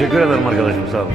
Teşekkür ederim arkadaşım sağ olun.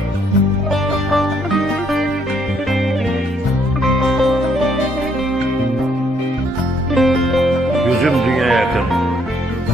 Yüzüm dünya yakın.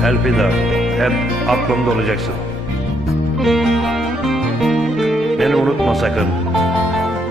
Elfida hep aklımda olacaksın. Beni unutma sakın.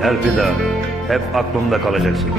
Elfida hep aklımda kalacaksın.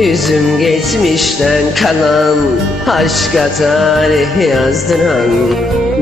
Yüzüm geçmişten kalan Aşka tarih yazdıran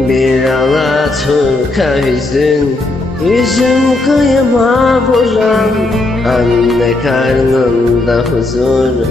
Bir Alaturka hüzün Yüzüm kıyıma vuran Anne karnında huzur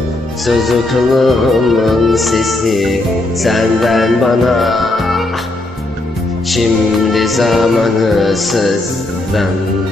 Çocukluğumun sesi Senden bana. Şimdi zamanı sızdan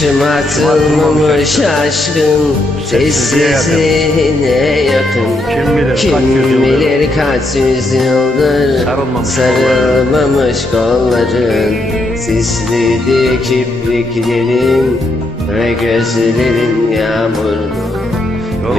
Şımartılmamış aşkın sessizliğine yakın. Kim bilir kaç Kim yüzyıldır? bilir kaç yüzyıldır Sarılmamış sarılmamış kolların Sisliydi kipriklerin ve gözlerin yağmurlu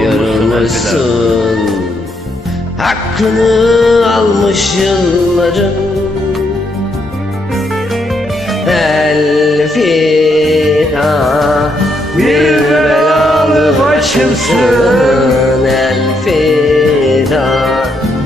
Yorulmuşsun Hakkını almış yılların Elfida Bir belalı başımsın Elfida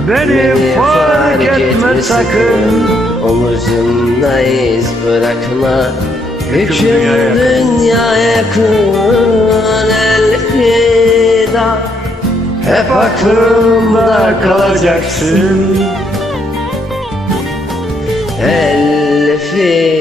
Beni fark etme sakın. Omuzumda iz bırakma. Yakın. dünya yakın. Elfida Hep aklımda kalacaksın. Elfida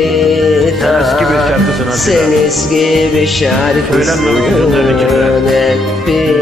Eski bir şarkısın Elfida. Sen eski bir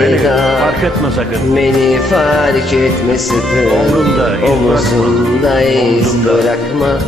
Elfida fark etme sakın. Beni fark etme sakın Omrumda Omuzumda iz bırakma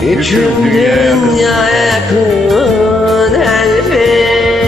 Hüküm dünyaya yakın. Elfida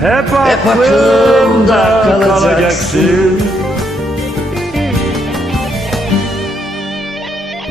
Hep aklımda kalacaksın.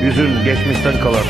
Yüzün geçmişten kalan,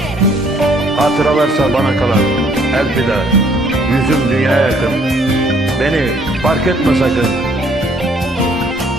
hatıralarsa bana kalan. Elfida, yüzüm dünyaya yakın. Beni fark etme sakın.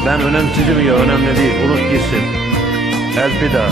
Ben önemsizim ya önemli değil, unut gitsin. Elfida,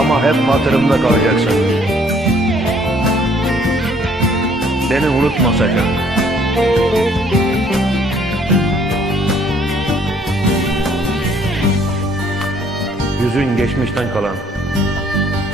ama hep hatırımda kalacaksın. Beni unutma sakın. Yüzün geçmişten kalan,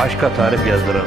aşka tarif yazdıran,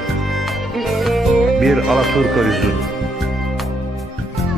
bir Alaturka yüzün,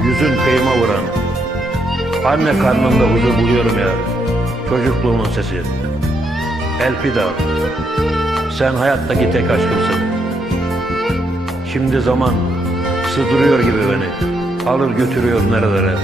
yüzün kıyıma vuran, anne karnında huzur buluyorum ya, çocukluğumun sesi. Elfida, sen hayattaki tek aşkımsın. Şimdi zaman sığdırıyor gibi beni, alır götürüyor nerelere.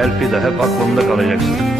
Elfida hep aklımda kalacaksın.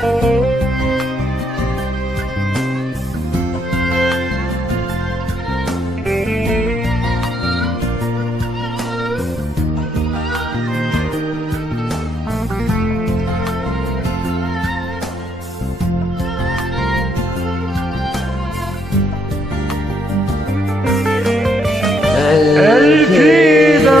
Elfida,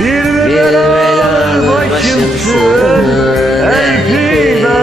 bir belalı başımsın. Elfida,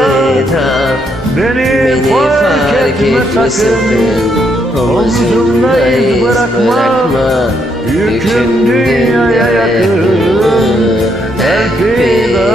beni fark etme sakın. Omzumda iz bırakma, yüküm dünyaya yakın. Elfida,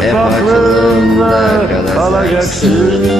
hep aklımda kalacaksın.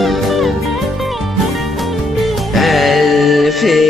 Elfida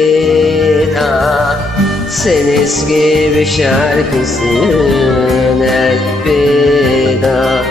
Sen eski bir şarkısın Elfida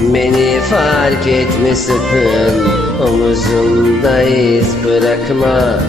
Beni fark etme sakın Omuzumda iz bırakma.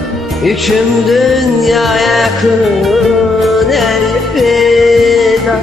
Yüküm dünyaya yakın Elfida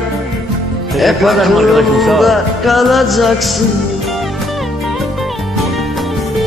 Hep aklımda kalacaksın.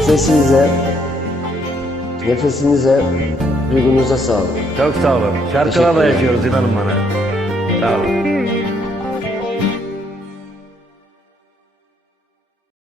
Sesinize Nefesinize Duygunuza sağlık Çok sağ olun. Şarkılarla yaşıyoruz inanın bana. Sağ olun.